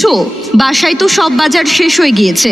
শুনছো বাসায় তো সব বাজার শেষ হয়ে গিয়েছে।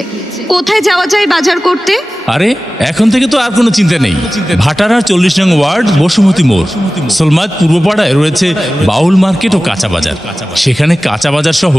কোথায় যাওয়া যায় বাজার করতে? আরে এখন থেকে তো আর কোনো চিন্তা নেই। ভাটারা চল্লিশ নং ওয়ার্ড বসুমতী মোড়। সোলমাদ পূর্বপাড়ায় রয়েছে বাউল মার্কেট ও কাঁচা বাজার। সেখানে কাঁচা বাজার সহ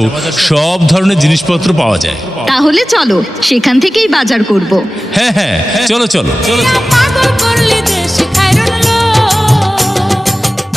সব ধরনের জিনিসপত্র পাওয়া যায়। তাহলে চলো সেখান থেকেই বাজার করব। হ্যাঁ হ্যাঁ চলো। চলো চলো।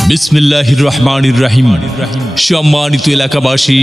বিসমিল্লাহির রহমানির রাহিম সম্মানিত এলাকাবাসী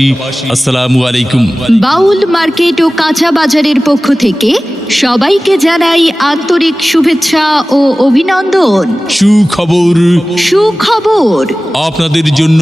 আসসালামু আলাইকুম। বাউল মার্কেট ও কাঁচা বাজারের পক্ষ থেকে সবাইকে জানাই আন্তরিক শুভেচ্ছা ও অভিনন্দন। সুখবর। সুখবর। আপনাদের জন্য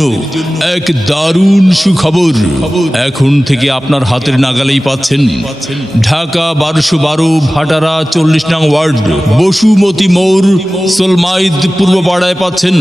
এক দারুণ সুখবর। এখন থেকে আপনার হাতের নাগালেই পাচ্ছেন ঢাকা বারোশো বারো ভাটারা চল্লিশ নং ওয়ার্ড বসুমতি মোড় সোলমাইদ পূর্বপাড়ায় পাচ্ছেন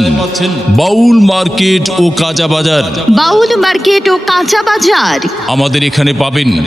বাউল মার্কেট ও কাঁচা বাজার। বাউল মার্কেট ও কাঁচা বাজার। আমাদের এখানে পাবেন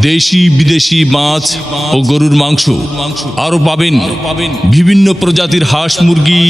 দেশি বিদেশি মাছ ও গরুর মাংস আরও পাবেন বিভিন্ন প্রজাতির হাঁস মুরগি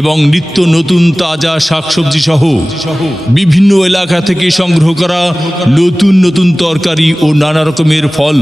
এবং নিত্য নতুন তাজা শাকসবজি সহ বিভিন্ন এলাকা থেকে সংগ্রহ করা নতুন নতুন তরকারি ও নানা রকমের ফল।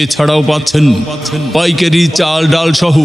এছাড়াও পাচ্ছেন পাইকারি চাল ডাল সহ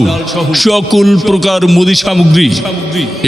সকল প্রকার মুদি সামগ্রী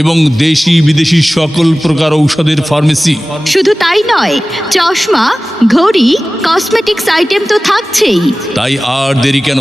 এবং দেশি বিদেশি সকল প্রকার ঔষধের ফার্মেসি। শুধু তাই নয় চশমা ঘড়ি কসমেটিক্স আইটেম তো থাকছেই। তাই আর কেন?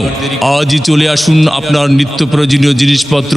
আজই চলে আসুন আপনার নিত্য প্রয়োজনীয় জিনিসপত্র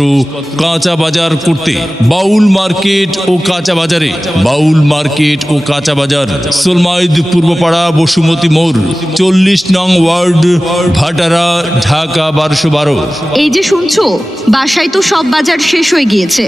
কাঁচা বাজার করতে। বাউল মার্কেট ও কাঁচা বাজারে। বাউল মার্কেট ও কাঁচা বাজার। সোলমাইদ পূর্বপাড়া বসুমতী মোড়। চল্লিশ নং ওয়ার্ড, ভাটারা, ঢাকা, বারোশো বারো। এই যে শুনছো, বাসায় তো সব বাজার শেষ হয়ে গিয়েছে।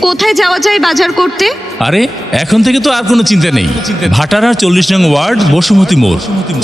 কোথায় যাওয়া যায় বাজার করতে? আরে এখন থেকে তো আর কোনো চিন্তা নেই। ভাটারা চল্লিশ নং ওয়ার্ড বসুমতী মোড়।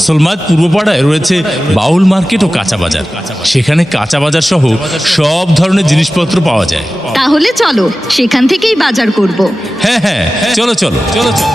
সোলমাদ পূর্বপাড়ায় রয়েছে বাউল মার্কেট ও কাঁচা বাজার। সেখানে কাঁচা বাজার সহ সব ধরনের জিনিসপত্র পাওয়া যায়। তাহলে চলো সেখান থেকেই বাজার করব। হ্যাঁ হ্যাঁ চলো চলো চলো চলো।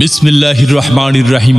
বিসমিল্লাহির রহমানির রাহিম।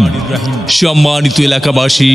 সম্মানিত এলাকাবাসী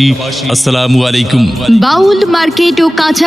আসসালামু আলাইকুম। বাউল মার্কেট ও কাঁচা